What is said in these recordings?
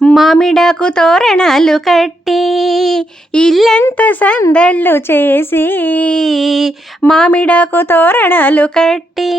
మామిడాకు తోరణాలు కట్టి ఇల్లంత సందళ్ళు చేసి మామిడాకు తోరణాలు కట్టి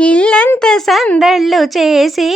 ఇల్లంత సందళ్ళు చేసి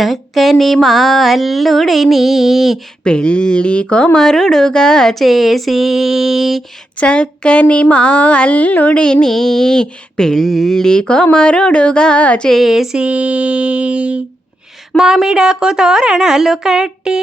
చక్కని మా అల్లుడిని పెళ్ళి కొమరుడుగా చేసి చక్కని మా అల్లుడిని పెళ్ళి కొమరుడుగా చేసి. మామిడాకు తోరణాలు కట్టి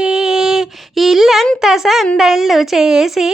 ఇల్లంత సందళ్ళు చేసి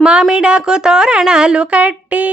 మామిడాకు తోరణాలు కట్టి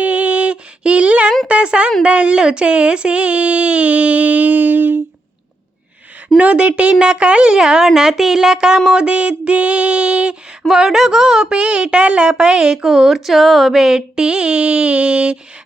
ఇల్లంత సందళ్ళు చేసి నుదిటిన కళ్యాణ తిలకముదిద్ది ఒడుగు పీటలపై కూర్చోబెట్టి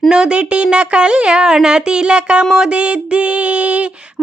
నుదిటిన కళ్యాణ తిలకముదిద్ది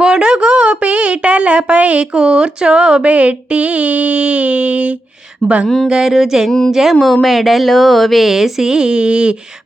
ఒడుగు పీటలపై కూర్చోబెట్టి బంగారు జంజము మెడలో వేసి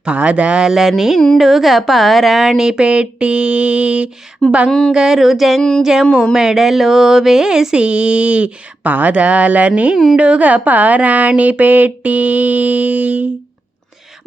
పాదాల నిండుగా పారాణి పెట్టి బంగారు జంజము మెడలో వేసి పాదాల నిండుగా పారాణి పెట్టి.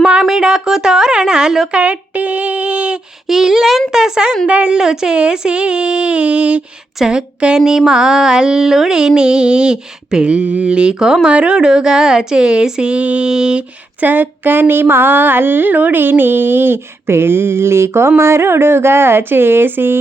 మామిడాకు తోరణాలు కట్టి ఇల్లంత సందళ్ళు చేసి చక్కని మా అల్లుడిని పెళ్ళి కొమరుడుగా చేసి చక్కని మా అల్లుడిని పెళ్ళి కొమరుడుగా చేసి.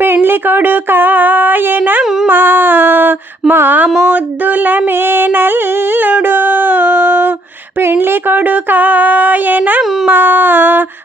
పెళ్ళి కొడుకాయనమ్మా మా ముద్దుల మేనల్లు కొడుకాయనమ్మా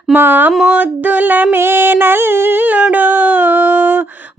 మా ముద్దుల మేనల్లుడు.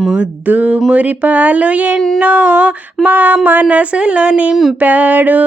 ముద్దు మురిపాలు ఎన్నో మా మనసులో నింపాడు.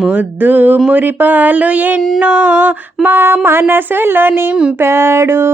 ముద్దు మురిపాలు ఎన్నో మా మనసులో నింపాడు.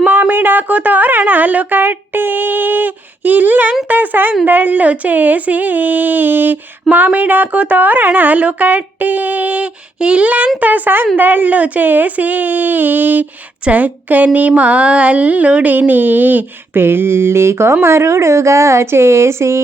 మామిడాకు తోరణాలు కట్టి ఇల్లంత సందళ్ళు చేసి మామిడాకు తోరణాలు కట్టి ఇల్లంత సందళ్ళు చేసి చక్కని మా అల్లుడిని పెళ్ళి కొమరుడుగా చేసి.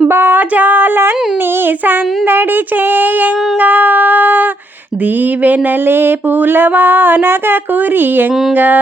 బాజాలన్నీ సందడి చేయంగా దీవెనలే పులవానగ కురియంగా.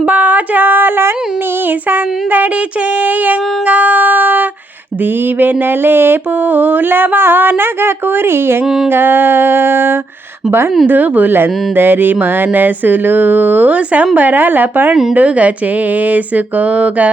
బాజాలన్నీ సందడి చేయంగా దీవెనలే పూలవానగ కురియంగా. బంధువులందరి మనసులు సంబరాల పండుగ చేసుకోగా.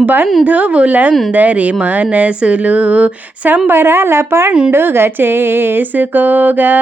బంధువులందరి మనసులు సంబరాల పండుగ చేసుకోగా.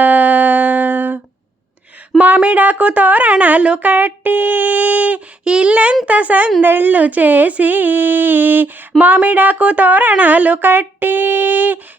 మామిడాకు తోరణాలు కట్టి ఇల్లంత సందళ్ళు చేసి మామిడాకు తోరణాలు కట్టి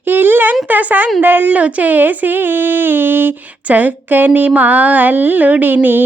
ఇల్లంత సందళ్ళు చేసి చక్కని మా అల్లుడిని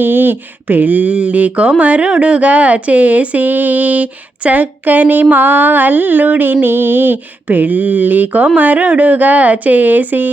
పెళ్ళి కొమరుడుగా చేసి చక్కని మా అల్లుడిని పెళ్ళి కొమరుడుగా చేసి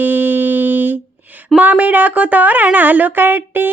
మామిడాకు తోరణాలు కట్టి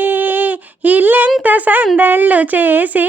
ఇల్లంత సందళ్ళు చేసి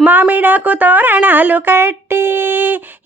మామిడాకు తోరణాలు కట్టి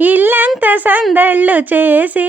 ఇల్లు ఇల్లంత సందళ్ళు చేసి